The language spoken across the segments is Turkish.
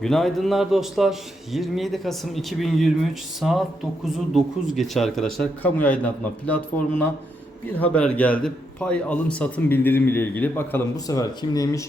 Günaydınlar dostlar. 27 Kasım 2023 saat 9'u 9 geçe arkadaşlar. Kamu aydınlatma platformuna bir haber geldi. Pay alım satım bildirimi ile ilgili. Bakalım bu sefer kim neymiş?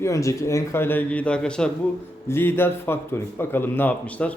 Bir önceki Enka ile ilgili arkadaşlar bu lider factoring. Bakalım ne yapmışlar?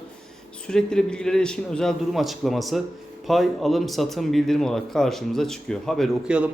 Sürekli bilgilere ilişkin özel durum açıklaması pay alım satım bildirimi olarak karşımıza çıkıyor. Haberi okuyalım.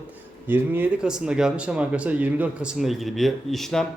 27 Kasım'da gelmiş ama arkadaşlar 24 Kasım'la ilgili bir işlem.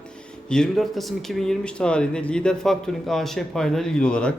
24 Kasım 2023 tarihinde Lider Factoring AŞ paylarıyla ilgili olarak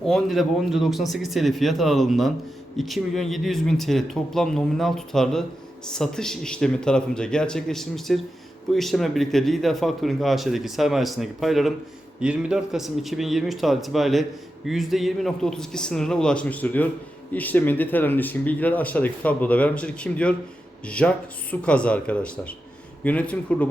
10 lira ve 10 lira 98 TL fiyat aralığından 2 milyon 700 bin TL toplam nominal tutarlı satış işlemi tarafımıza gerçekleştirilmiştir. Bu işlemle birlikte Lider Factoring AŞ'deki sermayesindeki paylarım 24 Kasım 2023 tarihi itibariyle %20.32 sınırına ulaşmıştır diyor. İşlemin detaylarına ilişkin bilgiler aşağıdaki tabloda vermiştir. Kim diyor? Jack Sukaz arkadaşlar. Yönetim kurulu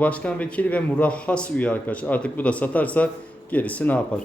başkan vekili ve murahhas üye arkadaşlar. Artık bu da satarsa gerisi ne yapar?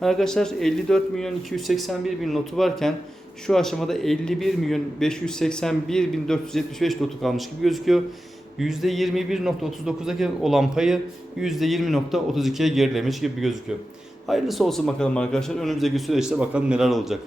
Arkadaşlar 54 milyon 281 bin notu varken şu aşamada 51 milyon 581 bin 475 notu kalmış gibi gözüküyor. %21.39'daki olan payı %20.32'ye gerilemiş gibi gözüküyor. Hayırlısı olsun bakalım arkadaşlar. Önümüzdeki süreçte bakalım neler olacak.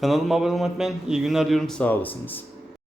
Kanalıma abone olmayı unutmayın. İyi günler diyorum. Sağ olasınız.